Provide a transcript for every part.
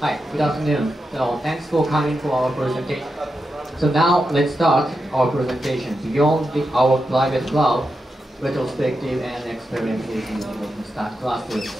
Hi, good afternoon. So thanks for coming to our presentation. So now let's start our presentation beyond the, our private cloud, retrospective and experiences in the OpenStack clusters.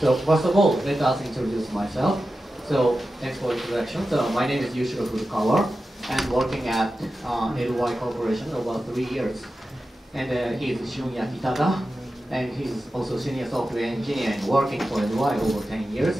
So first of all, let us introduce myself. So thanks for introduction. So my name is Yushiro Furukawa. I'm working at uh, LY Corporation over three years. And uh, he is Shunya Kitada, and he's also senior software engineer and working for LY over 10 years.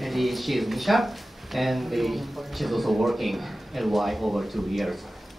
And he, she is Nisha, and the, she's also working LY over two years.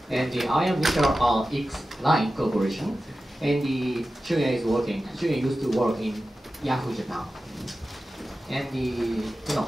And the, I am Nisha uh, X-Line Corporation, and the Shunya is working, Shunya used to work in Yahoo Japan. And the, you know,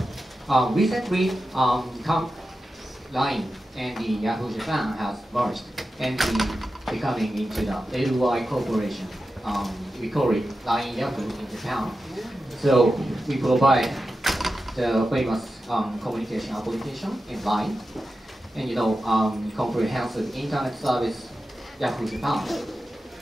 um, recently, um, come Line and the Yahoo Japan has merged and the becoming into the LY Corporation. Um, we call it Line Yahoo in Japan. So we provide the famous um, communication application in Line and you know um, comprehensive internet service Yahoo Japan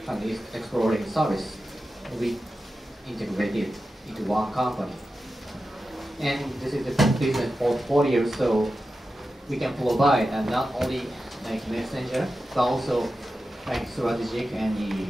and is exploring service we integrated into one company. And this is the business portfolio, so we can provide uh, not only like messenger, but also like strategic and the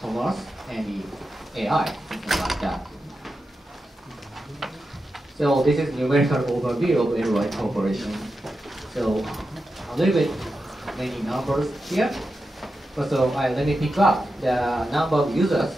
commerce and the AI, something like that. So this is numerical overview of LY Corporation. So a little bit many numbers here. But so I let me pick up the number of users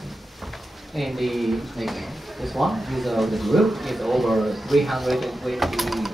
in the like this one user of the group is over 320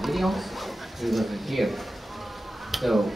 million users here. So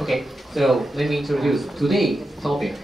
okay, so let me introduce today's topic.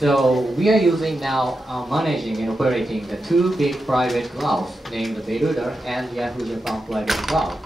So we are using now uh, managing and operating the two big private clouds named Verda and Yahoo Japan Private Cloud.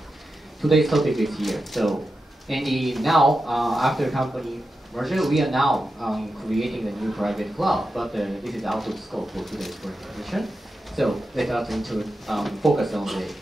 Today's topic is here. So and the, now uh, after company merger, we are now um, creating a new private cloud, but uh, this is out of scope for today's presentation. So let us into, um, focus on the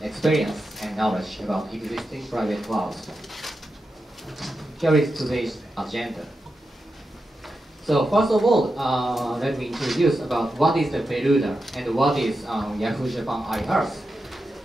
experience and knowledge about existing private clouds. Here is today's agenda. So first of all, uh, let me introduce about what is the Verda and what is um, Yahoo Japan IaaS.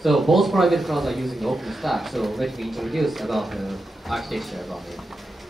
So both private clouds are using OpenStack, so let me introduce about the architecture about it.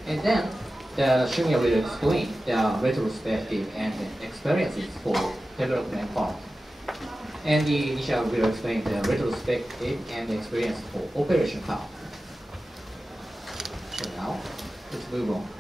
And then the Shunya will explain the retrospective and experiences for development part. And the Nisha will explain the retrospective and experience for operation part. So now, let's move on.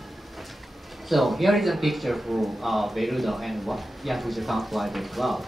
So here is a picture for uh, Verda and what Yahoo Japan Private Cloud.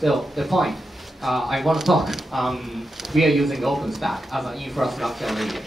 So the point, uh, I want to talk, um, we are using OpenStack as an infrastructure layer,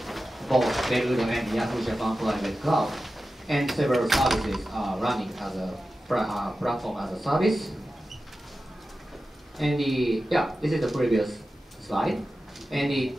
both Verda and Yahoo Japan Private Cloud, and several services are running as a uh, platform as a service. And the, yeah, this is the previous slide. And the,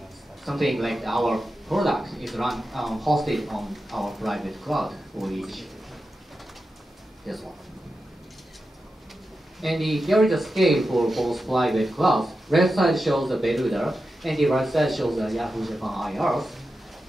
something like our product is run um, hosted on our private cloud for each this one. And the, here is the scale for both private clouds. Left side shows the Verda, and the right side shows the Yahoo Japan IaaS.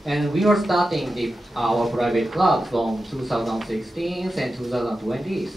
And we are starting the, our private cloud from 2016 and 2020s.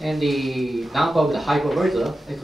And the number of the hypervisor is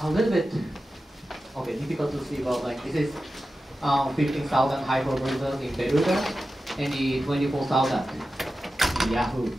a little bit okay difficult to see, but like this is um, 15,000 hypervisors in Verda and the 24,000 in Yahoo.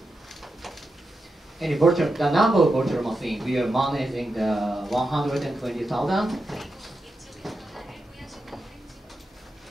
The virtual, the number of virtual machines, we are managing the 120,000.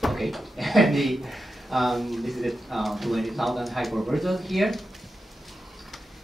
Okay, and the um, this is the uh, 20,000 hypervisors here.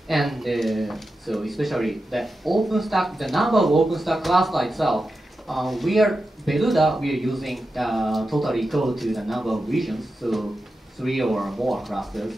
And uh, so especially the OpenStack, the number of OpenStack cluster itself, uh, we are, Verda, we are using uh, totally equal to the number of regions, so three or more clusters.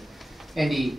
And the,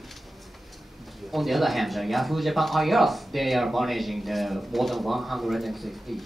on the other hand, the Yahoo Japan IaaS, they are managing the more than 160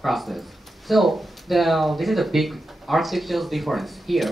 clusters. So the, this is a big architectural difference here.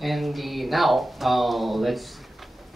And the, now, uh, let's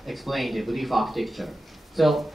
explain the brief architecture. So,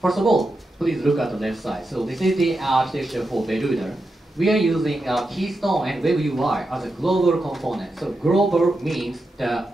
first of all, please look at the left side. So this is the architecture for Verda. We are using uh, Keystone and Web UI as a global component. So global means the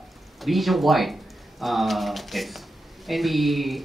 region-wide uh. And the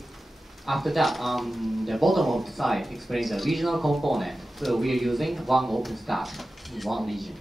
after that, um, the bottom of the side explains the regional component. So we are using one OpenStack in one region.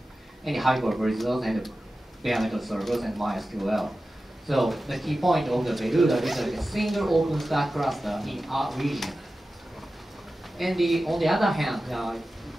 Any hypervisors and the bare metal servers and MySQL. So the key point of the Verda is a single OpenStack cluster in our region. And the, on the other hand, uh,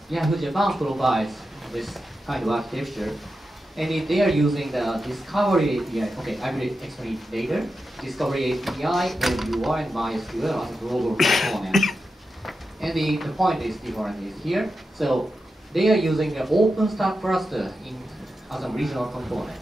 Yahoo Japan provides this kind of architecture. And they are using the Discovery API. Okay, I will explain it later. Discovery API, and UI, and MySQL as a global component. and the, the point is different is here. So they are using the OpenStack cluster in, as a regional component.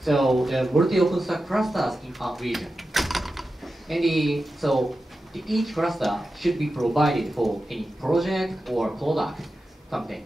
So the multi-OpenStack clusters in our region. And the, so the, each cluster should be provided for any project or product, something.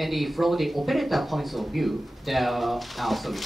And the, from the operator point of view, the uh, sorry,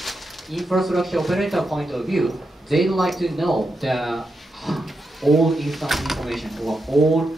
infrastructure operator point of view, they'd like to know the all instance information or all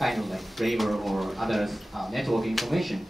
kind of like flavor or other uh, network information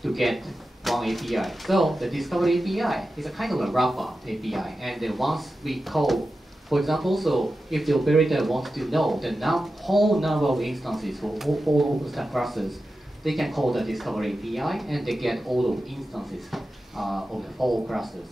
to get one API. So the discovery API is a kind of a wrapper API, and then once we call, for example, so if the operator wants to know the num whole number of instances for all, all OpenStack clusters, they can call the discovery API and they get all of instances uh, of the whole clusters.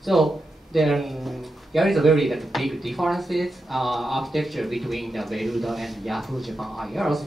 So then there is a very like, big differences uh, architecture between the Verda and Yahoo Japan IaaS,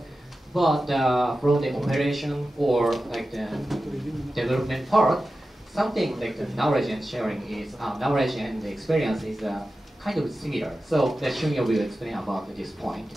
but uh, from the operation or like the development part, something like the knowledge and sharing is uh, knowledge and experience is uh, kind of similar. So that Shunya will explain about this point.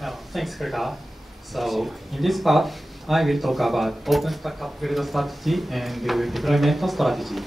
Now, thanks, Kirka. So, in this part, I will talk about OpenStack upgrade strategy and deployment strategy.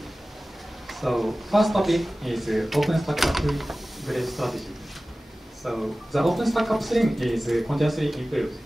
So, first topic is OpenStack upgrade strategy. So, the OpenStack upstream is continuously improved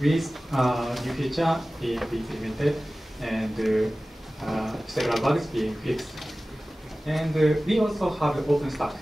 with uh, new feature being implemented and uh, several bugs being fixed. And uh, we also have OpenStack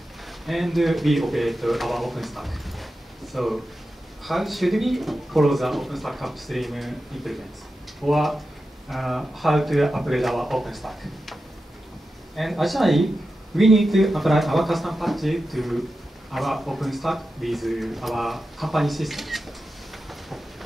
and we operate our OpenStack. So how should we follow the OpenStack upstream improvements? Or uh, how to upgrade our OpenStack? And actually, we need to apply our custom patches to our OpenStack with our company system.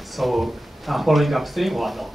So uh, following upstream or not.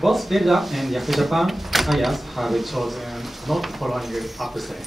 Both Delta and Yahoo Japan IaaS have chosen not following upstream.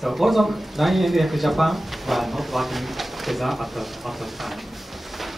So although LINE and Yahoo Japan were not working together at the, at the time,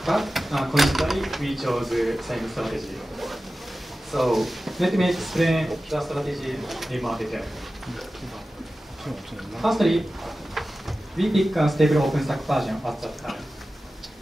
but uh, coincidentally we chose the same strategy. So let me explain the strategy in more detail. Firstly, we pick a stable OpenStack version at that time.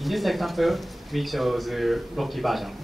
In this example, we chose Rocky version.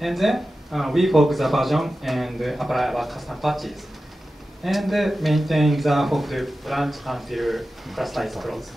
And then uh, we fork the version and apply our custom patches. And maintain the forked branch until cluster is closed.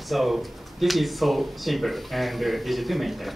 So this is so simple and easy to maintain.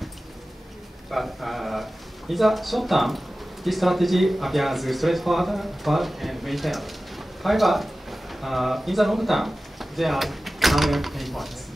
But uh, in the short term, this strategy appears straightforward and maintainable. However, uh, in the long term, there are some pain points.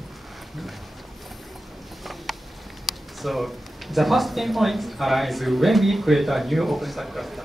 So the first pain point arises when we create a new OpenStack cluster.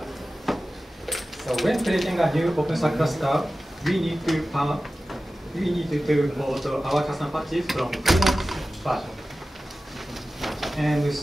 So when creating a new OpenStack cluster, we need to uh, we need to load our custom patches from previous version. And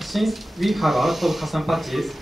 since we have a lot of custom patches,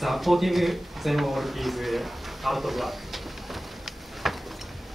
the porting them all is out of work.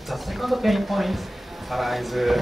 The second pain point arises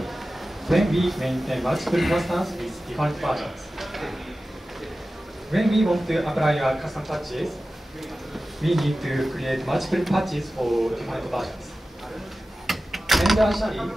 when we maintain multiple clusters with different versions. When we want to apply our custom patches, we need to create multiple patches for different versions. And actually,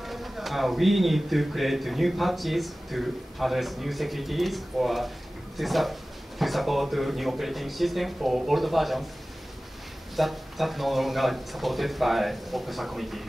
uh, we need to create new patches to address new securities or to, su to support new operating system for old versions that, that no longer supported by OpenStack community.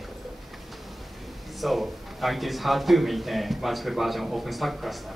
So uh, it is hard to maintain multiple version OpenStack cluster.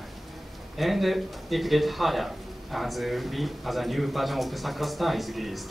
And uh, it gets harder as, we, as a new version of cluster is released.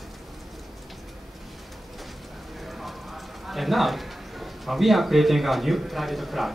And now, we are creating a new private cloud.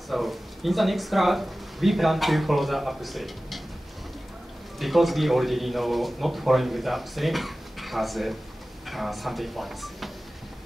So in the next cloud, we plan to follow the upstream. Because we already know not following the upstream has uh, something.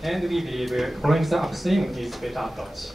And we believe following the upstream is better approach.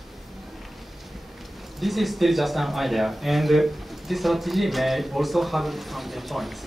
This is still just an idea, and this strategy may also have some points.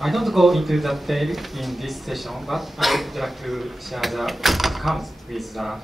I don't go into the detail in this session, but I would like to share the outcomes with the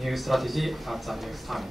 new strategy at the next time.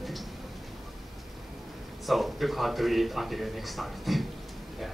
So look forward to it until next time. yeah.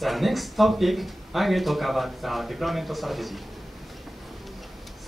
The next topic, I will talk about the deployment strategy.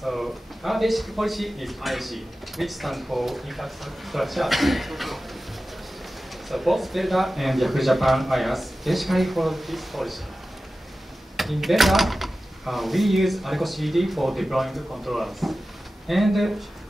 So our basic policy is IAC, which stands for infrastructure. So both Verda and Yahoo Japan IaaS basically follow this policy. In Verda, uh, we use Argo CD for deploying controllers and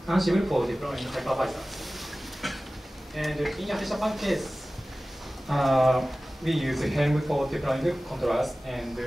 Ansible for deploying hypervisors. And in Yahoo Japan case, uh, we use Helm for deploying controllers and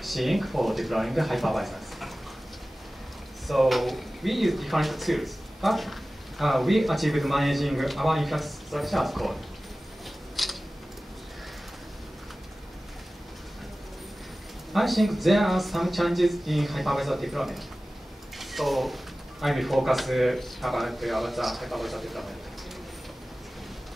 Sync for deploying hypervisors. So we use different tools, but uh, we achieved managing our infrastructure as code. I think there are some changes in hypervisor deployment. So I will focus about, the hypervisor deployment.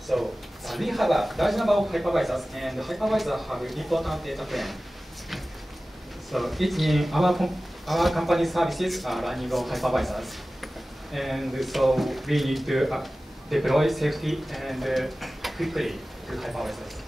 So uh, we have a large number of hypervisors, and hypervisors have important data frame. So it means our our company services are running on hypervisors. And so we need to uh, deploy safety and uh, quickly to hypervisors.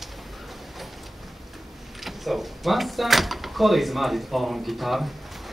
So once the code is merged on GitHub,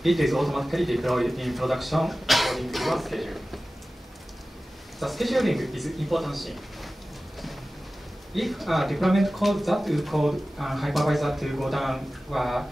it is automatically deployed in production according to your schedule. The scheduling is important thing. If uh, deployment code that will cause uh, hypervisor to go down were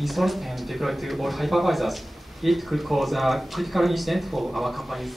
installed and deployed to all hypervisors, it could cause a critical incident for our company's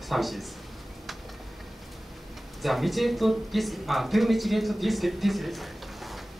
services. The mitigate this, uh, to mitigate this, this risk,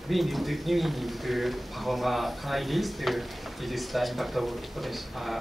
we need to, we need to perform a list to reduce the impact of potential, uh,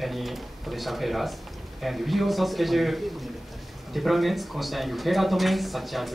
any potential failures. And we also schedule deployments considering failure domains such as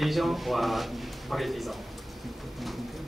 region or availability zone.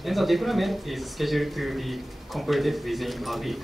And the deployment is scheduled to be completed within a week.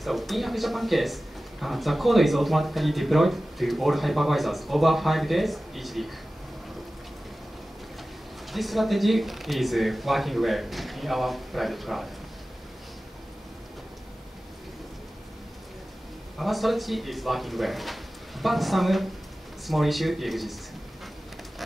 So in Yahoo Japan case, uh, the code is automatically deployed to all hypervisors over five days each week. This strategy is uh, working well in our private cloud. Our strategy is working well, but some small issues exist.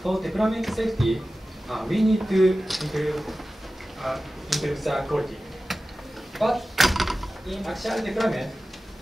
For deployment safety, uh, we need to improve, uh, improve the quality. But in actual deployment,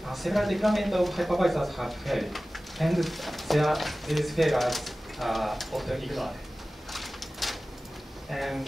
uh, several deployment of hypervisors have failed, and there, these failures are often ignored. And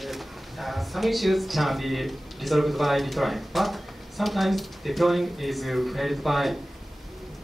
uh, some issues can be resolved by deploying, but sometimes deploying is failed by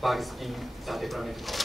bugs in the deployment code.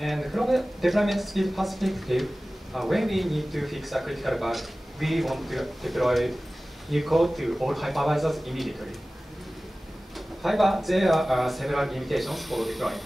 And from the deployment speed perspective, uh, when we need to fix a critical bug, we want to deploy new code to all hypervisors immediately. However, there are uh, several limitations for deploying,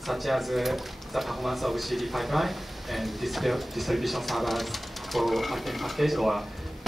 such as uh, the performance of CD pipeline and distribution servers for item package or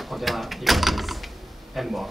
container images, and more.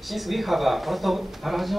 Since we have a lot of large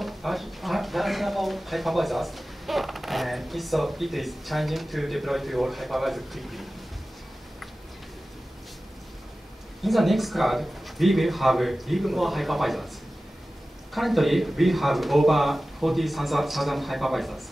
number of hypervisors, and so it is challenging to deploy to all hypervisors quickly. In the next cloud, we will have even more hypervisors. Currently, we have over 40,000 hypervisors,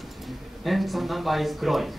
and the number is growing.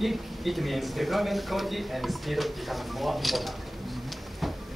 It, it means deployment quality and speed become more important.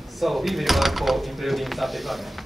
So we will work for improving the deployment.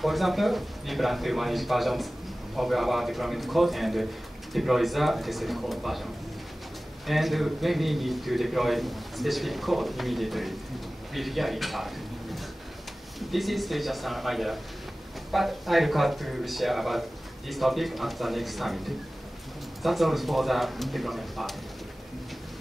For example, we plan to manage versions of our deployment code and deploy the tested code version. And when we need to deploy specific code immediately, we figure it out. This is just an idea, but I look out to share about this topic at the next summit. That's all for the deployment part.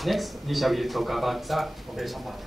Next, Nisha will talk about the operation part.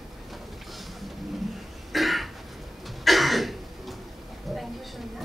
Thank you, Shunya.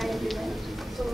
Hi, everyone. So,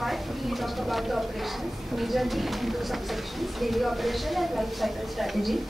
part, we talk about the operations, majorly in two subsections, daily operation and life cycle strategy.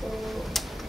So,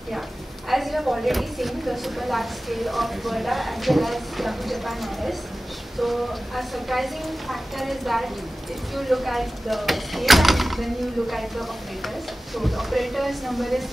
yeah, as you have already seen, the super large scale of Verda as well as Yahoo Japan IaaS. So, a surprising factor is that if you look at the scale and then you look at the operators, so the operators number is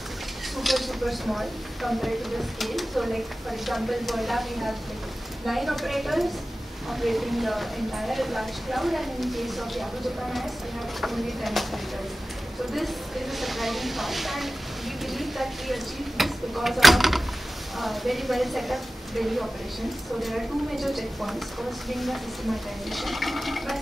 super super small compared to the scale. So, like for example, Verda we have like nine operators operating the entire large cloud and in case of Yahoo Japan IaaS, we have only 10 operators. So this is a surprising fact and we believe that we achieved this because of uh, very well set up daily operations. So there are two major checkpoints. First being the systematization. By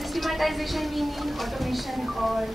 systematization we mean automation or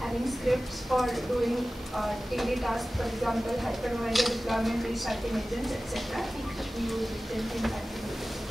having scripts for doing uh, daily tasks, for example, hypervisor deployment, restarting agents, etc. We use written things,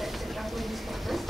etc. for this purpose.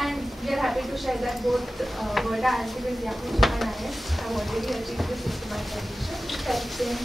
And we are happy to share that both uh, Verda well as Yahoo Japan IaaS have already achieved this systematization, which helps in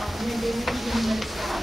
uh, maintaining minimal staff.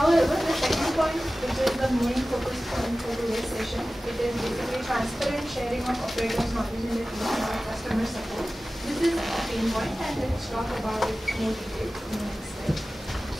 However, the second point, which is the main focus point for today's session, it is basically transparent sharing of operators' knowledge in the team and customer support. This is a pain point and let's talk about it more details in the next slide.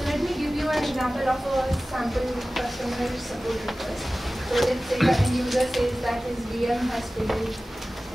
Let me give you an example of a sample customer support request. So let's say the end user says that his VM has failed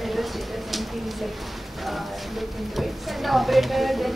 error status and he's like uh, look into it. Send the operator then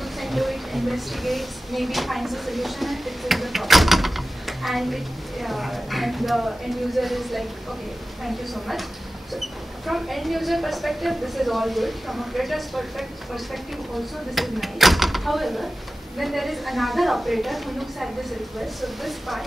looks into it, investigates, maybe finds a solution and fixes the problem. And it, uh, and the end user is like, okay, thank you so much. So from end user perspective, this is all good. From operator's perspective also, this is nice. However, when there is another operator who looks at this request, so this part,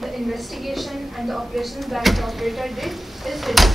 the investigation and the operations that the operator did is hidden.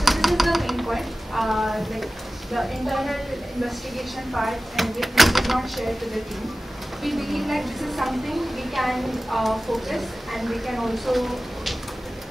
So this is the main point. Uh, like the internal investigation part and everything is not shared to the team. We believe that this is something we can uh, focus and we can also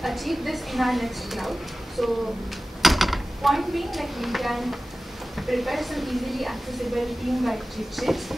achieve this in our next cloud. So point being that we can prepare some easily accessible team-wide cheat sheets,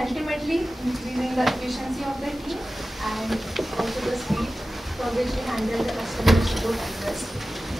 ultimately increasing the efficiency of the team and also the speed for which we handle the customer support request.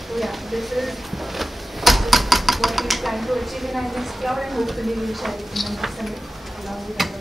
So yeah, this is what we plan to achieve in our next cloud and hopefully we'll share it in the next summit along with our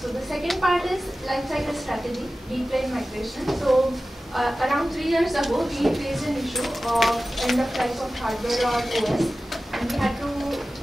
So the second part is lifecycle strategy, deep lane migration. So uh, around three years ago, we faced an issue of end of life of hardware or OS, and we had to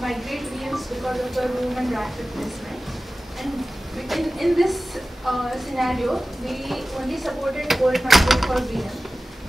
migrate VMs because of the room and rack replacement. And in, in this uh, scenario, we only supported old micro for VM,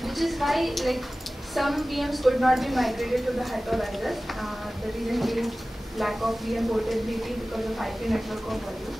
which is why like some VMs could not be migrated to the hypervisor. Uh, the reason being lack of VM portability because of IP network or volume.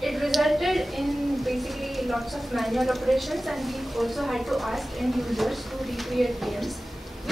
It resulted in basically lots of manual operations and we also had to ask end users to recreate VMs,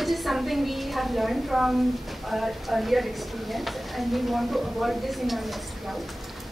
which is something we have learned from our earlier experience and we want to avoid this in our next cloud.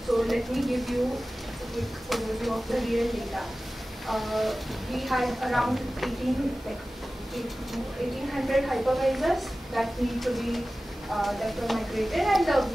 So let me give you a quick overview of the real data. Uh, we had around 18, like 1800 hypervisors that need to be uh, that were migrated and the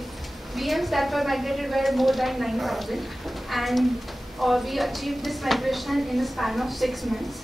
VMs that were migrated were more than 9000 and uh, we achieved this migration in a span of 6 months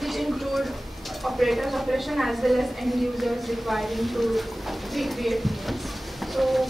which include operators operation as well as end users requiring to recreate VMs. So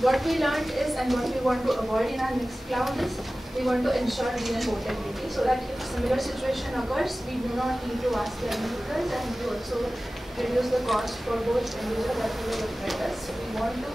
what we learned is and what we want to avoid in our next cloud is we want to ensure VM portability so that if similar situation occurs, we do not need to ask the end users and we also reduce the cost for both end users as well as operators. So we want to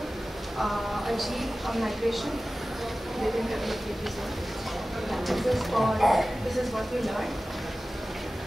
uh, achieve a migration within the. This is for this is what we learned.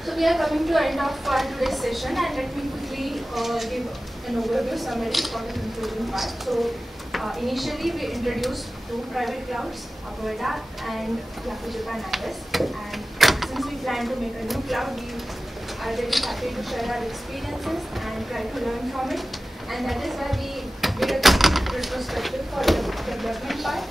So we are coming to end of our today's session and let me quickly uh, give an overview summary for the concluding part. So uh, initially we introduced two private clouds, Verda and Yahoo Japan IaaS and since we plan to make a new cloud, we are very happy to share our experiences and try to learn from it. And that is why we did a retrospective for the development part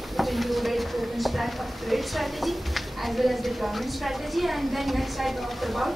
which included OpenStack upgrade strategy as well as deployment strategy and then next I talked about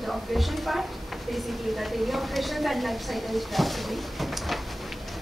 the operation part, basically the daily operations and lifecycle strategy.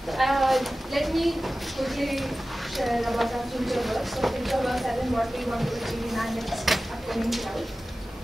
Uh, let me quickly share about our future work. So future work as in what we want to achieve in our next upcoming cloud.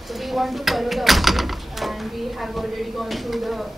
So we want to follow the upstream and we have already gone through the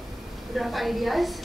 rough ideas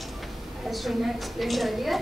as Shunya explained earlier.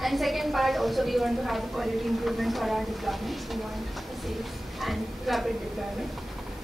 And second part also we want to have quality improvement for our deployments. We want a safe and rapid deployment.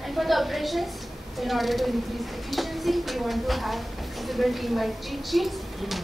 And for the operations, in order to increase efficiency, we want to have accessible team-wide cheat sheets.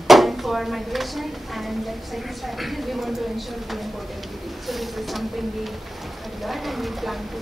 And for migration and lifecycle strategies, we want to ensure VM portability. So this is something we have learned and we plan to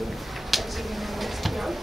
achieve in our next cloud.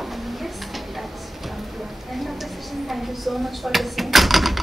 Um, yes, that's come to the end of the session. Thank you so much for listening.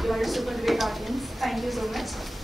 You are a super great audience. Thank you so much.